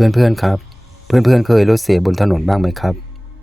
พื่อนๆครับ เพื่อนๆเคยรถเสียบนถนนบ้างไหมครับ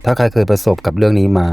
ถ้าใครเคยประสบกับเรื่องนี้มา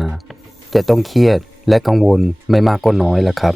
จะต้องเครียดและกังวลไม่มากก็น้อยละครับ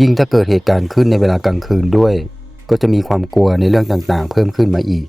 ยิ่งถ้าเกิดเหตุการณ์ขึ้นในเวลากลางคืนด้วย ก็จะมีความกลัวในเรื่องต่างๆ เพิ่มขึ้นมาอีก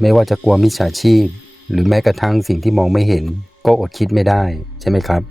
ไม่ว่าจะกลัวมิจฉาชีพ หรือแม้กระทั่งสิ่งที่มองไม่เห็น ก็อดคิดไม่ได้ใช่ไหมครับ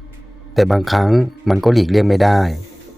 แต่บางครั้งมันก็หลีกเลี่ยงไม่ได้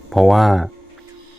เพราะว่า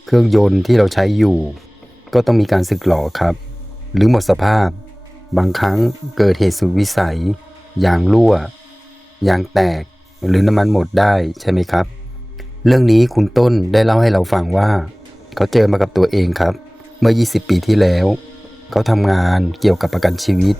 เครื่องยนต์ที่เราใช้อยู่ ก็ต้องมีการสึกหรอครับ หรือหมดสภาพ บางครั้งเกิดเหตุสุดวิสัย ยางรั่ว ยางแตก หรือน้ำมันหมดได้ใช่ไหมครับ เรื่องนี้คุณต้นได้เล่าให้เราฟังว่า เขาเจอมากับตัวเองครับ เมื่อ 20 ปีที่แล้ว เขาทำงานเกี่ยวกับประกันชีวิต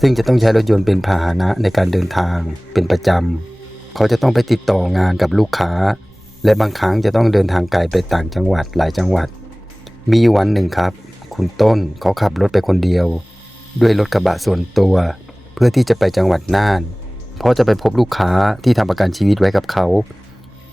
ซึ่งจะต้องใช้รถยนต์เป็นพาหนะในการเดินทางเป็นประจำเขาจะต้องไปติดต่องานกับลูกค้า และบางครั้งจะต้องเดินทางไกลไปต่างจังหวัดหลายจังหวัด มีวันหนึ่งครับ คุณต้นเขาขับรถไปคนเดียว ด้วยรถกระบะส่วนตัว เพื่อที่จะไปจังหวัดน่าน เพราะจะไปพบลูกค้าที่ทำประกันชีวิตไว้กับเขา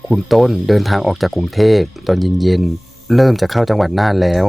คุณต้นเดินทางออกจากกรุงเทพตอนเย็นๆเริ่มจะเข้าจังหวัดน่านแล้ว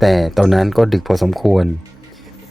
แต่ตอนนั้นก็ดึกพอสมควร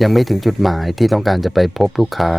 ยังไม่ถึงจุดหมายที่ต้องการจะไปพบลูกค้า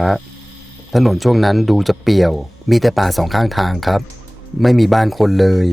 ถนนช่วงนั้นดูจะเปี่ยว มีแต่ป่าสองข้างทางครับ ไม่มีบ้านคนเลย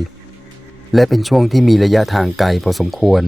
และเป็นช่วงที่มีระยะทางไกลพอสมควร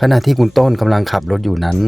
ขณะที่คุณต้นกำลังขับรถอยู่นั้น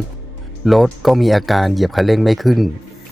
รถก็มีอาการเหยียบคันเร่งไม่ขึ้น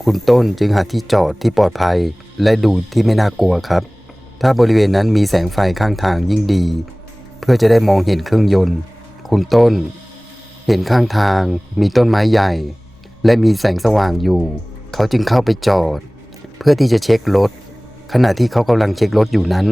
คุณต้นจึงหาที่จอดที่ปลอดภัย และดูที่ไม่น่ากลัวครับ ถ้าบริเวณนั้นมีแสงไฟข้างทางยิ่งดี เพื่อจะได้มองเห็นเครื่องยนต์ คุณต้น เห็นข้างทางมีต้นไม้ใหญ่ และมีแสงสว่างอยู่ เขาจึงเข้าไปจอด เพื่อที่จะเช็ครถ ขณะที่เขากำลังเช็ครถอยู่นั้น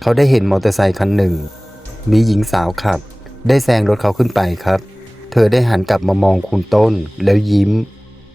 เขาได้เห็นมอเตอร์ไซค์คันหนึ่ง มีหญิงสาวขับ ได้แซงรถเขาขึ้นไปครับ เธอได้หันกลับมามองคุณต้นแล้วยิ้ม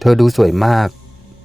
เธอดูสวยมาก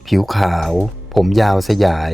ผิวขาว ผมยาวสยาย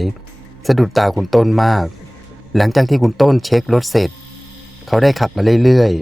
สะดุดตาคุณต้นมาก หลังจากที่คุณต้นเช็ครถเสร็จ เขาได้ขับมาเรื่อย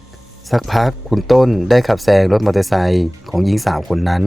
ๆ สักพักคุณต้นได้ขับแซงรถมอเตอร์ไซค์ของหญิงสาวคนนั้น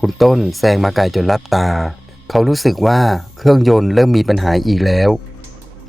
คุณต้นแซงมาไกลจนลับตา เขารู้สึกว่าเครื่องยนต์เริ่มมีปัญหาอีกแล้ว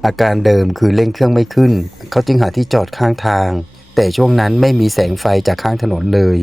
อาการเดิมคือเร่งเครื่องไม่ขึ้น เขาจึงหาที่จอดข้างทาง แต่ช่วงนั้นไม่มีแสงไฟจากข้างถนนเลย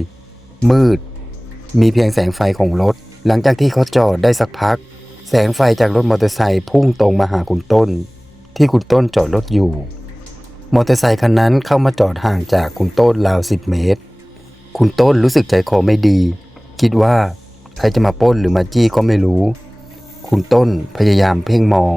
มืด มีเพียงแสงไฟของรถ หลังจากที่เขาจอดได้สักพัก แสงไฟจากรถมอเตอร์ไซค์พุ่งตรงมาหาคุณต้น ที่คุณต้นจอดรถอยู่ มอเตอร์ไซค์คันนั้นเข้ามาจอดห่างจากคุณต้นราวสิบเมตร คุณต้นรู้สึกใจคอไม่ดี คิดว่าใครจะมาป้นหรือมาจี้ก็ไม่รู้ คุณต้นพยายามเพ่งมอง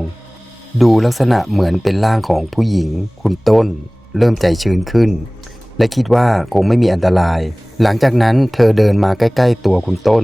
ดูลักษณะเหมือนเป็นร่างของผู้หญิง คุณต้นเริ่มใจชื้นขึ้น และคิดว่าคงไม่มีอันตราย หลังจากนั้นเธอเดินมาใกล้ๆตัวคุณต้น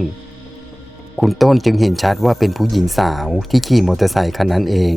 คุณต้นจึงเห็นชัดว่าเป็นผู้หญิงสาวที่ขี่มอเตอร์ไซค์คันนั้นเอง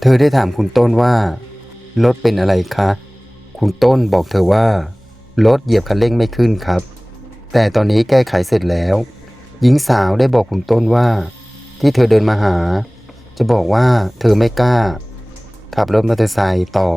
เธอได้ถามคุณต้นว่ารถเป็นอะไรคะ คุณต้นบอกเธอว่ารถเหยียบคันเร่งไม่ขึ้นครับ แต่ตอนนี้แก้ไขเสร็จแล้ว หญิงสาวได้บอกคุณต้นว่า ที่เธอเดินมาหา จะบอกว่าเธอไม่กล้า ขับรถมอเตอร์ไซค์ต่อ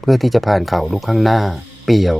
เพื่อที่จะผ่านเขาลูกข้างหน้า เปี่ยว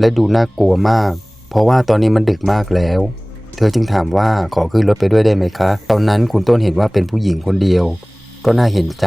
และดูน่ากลัวมาก เพราะว่าตอนนี้มันดึกมากแล้ว เธอจึงถามว่าขอขึ้นรถไปด้วยได้ไหมคะ ตอนนั้นคุณต้นเห็นว่าเป็นผู้หญิงคนเดียว ก็น่าเห็นใจ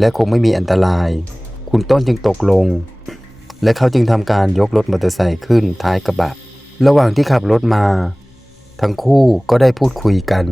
และคงไม่มีอันตราย คุณต้นจึงตกลง และเขาจึงทำการยกรถมอเตอร์ไซค์ขึ้นท้ายกระบะ ระหว่างที่ขับรถมา ทั้งคู่ก็ได้พูดคุยกัน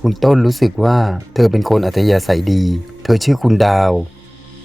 คุณต้นรู้สึกว่าเธอเป็นคนอัธยาศัยดี เธอชื่อคุณดาว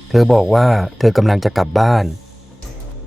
เธอบอกว่าเธอกำลังจะกลับบ้าน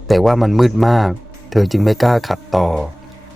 แต่ว่ามันมืดมาก เธอจึงไม่กล้าขับต่อ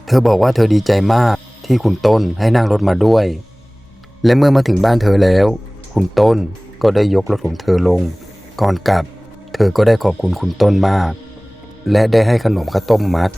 เธอบอกว่าเธอดีใจมากที่คุณต้นให้นั่งรถมาด้วย และเมื่อมาถึงบ้านเธอแล้ว คุณต้นก็ได้ยกรถของเธอลง ก่อนกลับ เธอก็ได้ขอบคุณคุณต้นมาก และได้ให้ขนมข้าวต้มมัด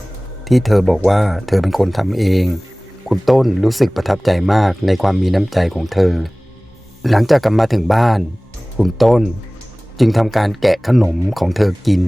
ที่เธอบอกว่าเธอเป็นคนทำเอง คุณต้นรู้สึกประทับใจมากในความมีน้ำใจของเธอ หลังจากกลับมาถึงบ้าน คุณต้นจึงทำการแกะขนมของเธอกิน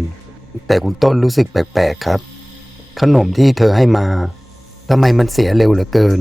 แต่คุณต้นรู้สึกแปลกๆครับ ขนมที่เธอให้มาทำไมมันเสียเร็วเหลือเกิน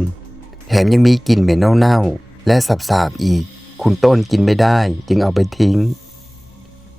แถมยังมีกลิ่นเหม็นเน่าๆและสับๆอีก คุณต้นกินไม่ได้ จึงเอาไปทิ้ง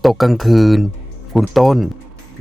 ตกกลางคืน คุณต้น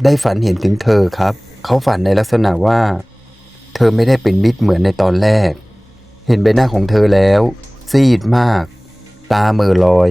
ได้ฝันเห็นถึงเธอครับ เขาฝันในลักษณะว่า เธอไม่ได้เป็นมิตรเหมือนในตอนแรก เห็นใบหน้าของเธอแล้ว ซีดมาก ตาเมื่อลอย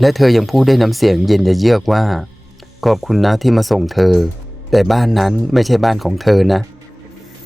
และเธอยังพูดได้น้ำเสียงเย็นเยือกว่า ขอบคุณนะที่มาส่งเธอ แต่บ้านนั้นไม่ใช่บ้านของเธอนะ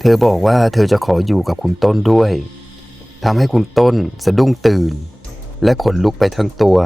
เธอบอกว่าเธอจะขออยู่กับคุณต้นด้วยทำให้คุณต้นสะดุ้งตื่น และขนลุกไปทั้งตัว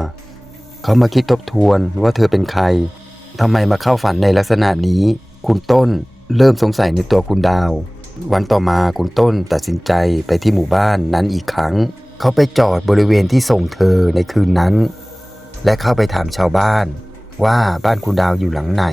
เขามาคิดทบทวนว่าเธอเป็นใครทำไมมาเข้าฝันในลักษณะนี้ คุณต้นเริ่มสงสัยในตัวคุณดาว วันต่อมาคุณต้นตัดสินใจไปที่หมู่บ้านนั้นอีกครั้ง เขาไปจอดบริเวณที่ส่งเธอในคืนนั้น และเข้าไปถามชาวบ้าน ว่าบ้านคุณดาวอยู่หลังไหน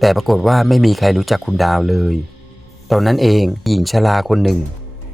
แต่ปรากฏว่าไม่มีใครรู้จักคุณดาวเลย ตอนนั้นเองหญิงชราคนหนึ่ง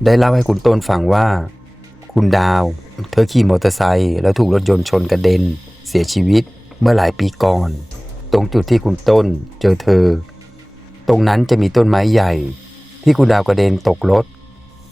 ได้เล่าให้คุณต้นฟังว่า คุณดาว เธอขี่มอเตอร์ไซค์แล้วถูกรถยนต์ชนกระเด็น เสียชีวิตเมื่อหลายปีก่อน ตรงจุดที่คุณต้นเจอเธอ ตรงนั้นจะมีต้นไม้ใหญ่ ที่คุณดาวกระเด็นตกรถ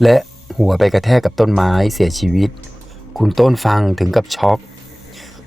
และหัวไปกระแทกกับต้นไม้เสียชีวิต คุณต้นฟังถึงกับช็อก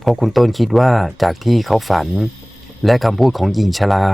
ราะคุณต้นคิดว่าจากที่เขาฝัน และคำพูดของหญิงชรา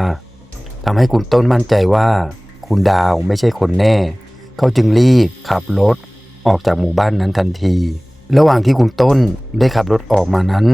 ทำให้คุณต้นมั่นใจว่า คุณดาวไม่ใช่คนแน่ เขาจึงรีบขับรถออกจากหมู่บ้านนั้นทันที ระหว่างที่คุณต้นได้ขับรถออกมานั้น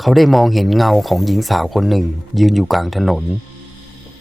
เขาได้มองเห็นเงาของหญิงสาวคนหนึ่ง ยืนอยู่กลางถนน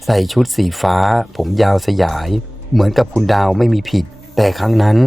ใส่ชุดสีฟ้า ผมยาวสยาย เหมือนกับคุณดาวไม่มีผิด แต่ครั้งนั้น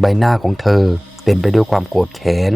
ใบหน้าของเธอเต็มไปด้วยความโกรธแค้น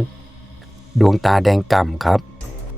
ดวงตาแดงก่ำครับ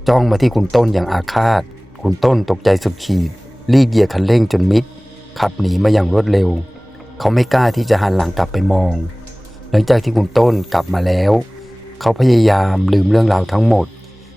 จ้องมาที่คุณต้นอย่างอาฆาต คุณต้นตกใจสุดขีด รีบเหยียบคันเร่งจนมิด ขับหนีมาอย่างรวดเร็ว เขาไม่กล้าที่จะหันหลังกลับไปมอง หลังจากที่คุณต้นกลับมาแล้ว เขาพยายามลืมเรื่องราวทั้งหมด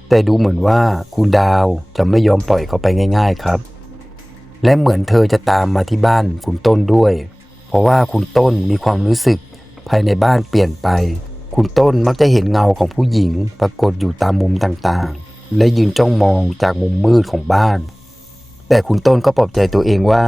แต่ดูเหมือนว่าคุณดาวจะไม่ยอมปล่อยเขาไปง่าย ๆครับ และเหมือนเธอจะตามมาที่บ้านคุณต้นด้วย เพราะว่าคุณต้นมีความรู้สึกภายในบ้านเปลี่ยนไป คุณต้นมักจะเห็นเงาของผู้หญิงปรากฏอยู่ตามมุมต่างๆ และยืนจ้องมองจากมุมมืดของบ้าน แต่คุณต้นก็ปลอบใจตัวเองว่า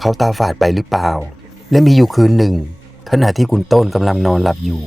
เขาตาฝาดไปหรือเปล่า และมีอยู่คืนหนึ่ง ขณะที่คุณต้นกำลังนอนหลับอยู่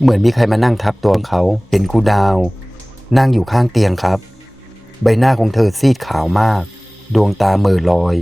เหมือนมีใครมานั่งทับตัวเขาเห็นคุณดาว นั่งอยู่ข้างเตียงครับ ใบหน้าของเธอซีดขาวมาก ดวงตาเหม่อลอย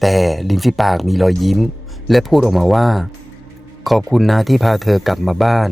แต่ริมฝีปากมีรอยยิ้ม และพูดออกมาว่า ขอบคุณนะที่พาเธอกลับมาบ้าน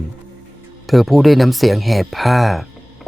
เธอพูดด้วยน้ำเสียงแหบผ้า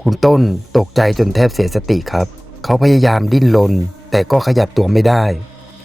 คุณต้นตกใจจนแทบเสียสติครับ เขาพยายามดิ้นรนแต่ก็ขยับตัวไม่ได้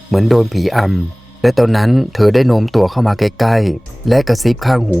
เหมือนโดนผีอำและตอนนั้นเธอได้โน้มตัวเข้ามาใกล้ๆ และกระซิบข้างหู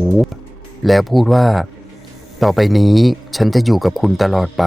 แล้วพูดว่า ต่อไปนี้ฉันจะอยู่กับคุณตลอดไป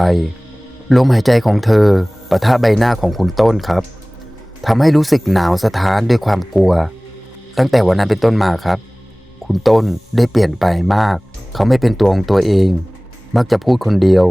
ลมหายใจของเธอปะทะใบหน้าของคุณต้นครับทำให้รู้สึกหนาวสะท้านด้วยความกลัว ตั้งแต่วันนั้นเป็นต้นมาครับ คุณต้นได้เปลี่ยนไปมาก เขาไม่เป็นตัวของตัวเอง มักจะพูดคนเดียว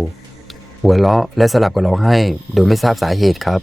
หัวเราะและสลับกับร้องไห้ โดยไม่ทราบสาเหตุครับ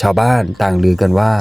ชาวบ้านต่างลือกันว่า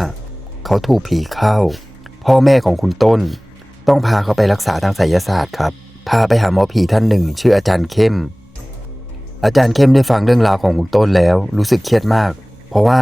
เขาถูกผีเข้า พ่อแม่ของคุณต้น ต้องพาเขาไปรักษาทางไสยศาสตร์ครับ พาไปหาหมอผีท่านหนึ่ง ชื่ออาจารย์เข้ม อาจารย์เข้มได้ฟังเรื่องราวของคุณต้นแล้ว รู้สึกเครียดมาก เพราะว่า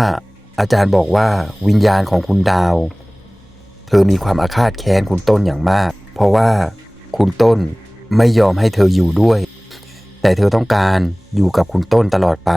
อาจารย์บอกว่าวิญญาณของคุณดาว เธอมีความอาฆาตแค้นคุณต้นอย่างมาก เพราะว่าคุณต้น ไม่ยอมให้เธออยู่ด้วย แต่เธอต้องการอยู่กับคุณต้นตลอดไป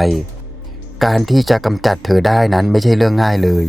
การที่จะกำจัดเธอได้นั้นไม่ใช่เรื่องง่ายเลย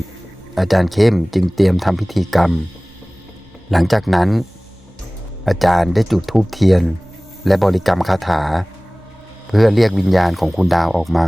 อาจารย์เข้มจึงเตรียมทำพิธีกรรม หลังจากนั้น อาจารย์ได้จุดธูปเทียน และบริกรรมคาถา เพื่อเรียกวิญญาณของคุณดาวออกมา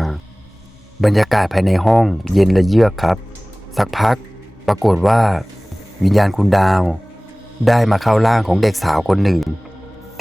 บรรยากาศภายในห้องเย็นและเยือกครับ สักพักปรากฏว่า วิญญาณคุณดาวได้มาเข้าร่างของเด็กสาวคนหนึ่ง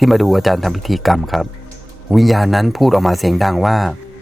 ที่มาดูอาจารย์ทำพิธีกรรมครับ วิญญาณนั้นพูดออกมาเสียงดังว่า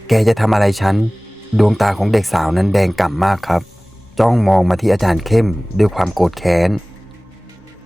แกจะทำอะไรฉัน ดวงตาของเด็กสาวนั้นแดงก่ำมากครับ จ้องมองมาที่อาจารย์เข้มด้วยความโกรธแค้น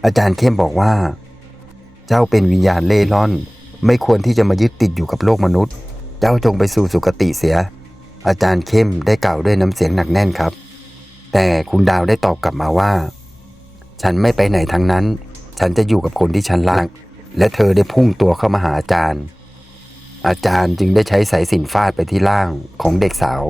อาจารย์เข้มบอกว่า เจ้าเป็นวิญญาณเล่ร่อน ไม่ควรที่จะมายึดติดอยู่กับโลกมนุษย์ เจ้าจงไปสู่สุคติเสีย อาจารย์เข้มได้กล่าวด้วยน้ำเสียงหนักแน่นครับ แต่คุณดาวได้ตอบกลับมาว่า ฉันไม่ไปไหนทั้งนั้น ฉันจะอยู่กับคนที่ฉันรัก และเธอได้พุ่งตัวเข้ามาหาอาจารย์ อาจารย์จึงได้ใช้สายสินฟาดไปที่ร่างของเด็กสาว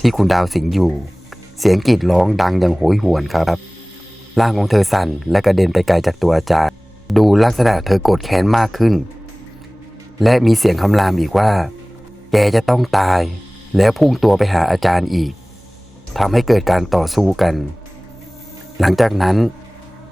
ที่คุณดาวสิงอยู่ เสียงกรีดร้องดังอย่างโหยหวนครับ ร่างของเธอสั่นและกระเด็นไปไกลจากตัวอาจารย์ ดูลักษณะเธอโกรธแค้นมากขึ้น และมีเสียงคำรามอีกว่า แกจะต้องตาย แล้วพุ่งตัวไปหาอาจารย์อีกทำให้เกิดการต่อสู้กัน หลังจากนั้น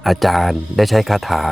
อาจารย์ได้ใช้คาถา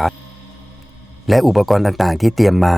และอุปกรณ์ต่างๆ ที่เตรียมมา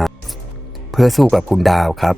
เพื่อสู้กับคุณดาวครับ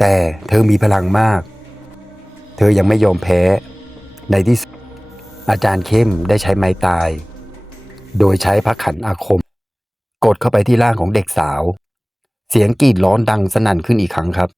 แต่เธอมีพลังมาก เธอยังไม่ยอมแพ้ ในที่สุดอาจารย์เข้มได้ใช้ไม้ตาย โดยใช้พระขันอาคม กดเข้าไปที่ร่างของเด็กสาว เสียงกรีดร้อนดังสนั่นขึ้นอีกครั้งครับ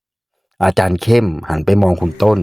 อาจารย์เข้มหันไปมองคุณต้น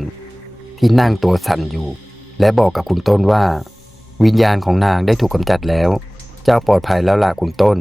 ที่นั่งตัวสั่นอยู่ และบอกกับคุณต้นว่า วิญญาณของนางได้ถูกกำจัดแล้ว เจ้าปลอดภัยแล้วล่ะคุณต้น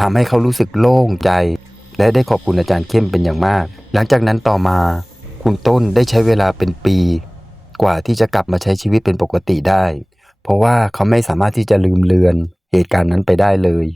ทำให้เขารู้สึกโล่งใจ และได้ขอบคุณอาจารย์เข้มเป็นอย่างมาก หลังจากนั้นต่อมา คุณต้นได้ใช้เวลาเป็นปี กว่าที่จะกลับมาใช้ชีวิตเป็นปกติได้ เพราะว่าเขาไม่สามารถที่จะลืมเลือนเหตุการณ์นั้นไปได้เลย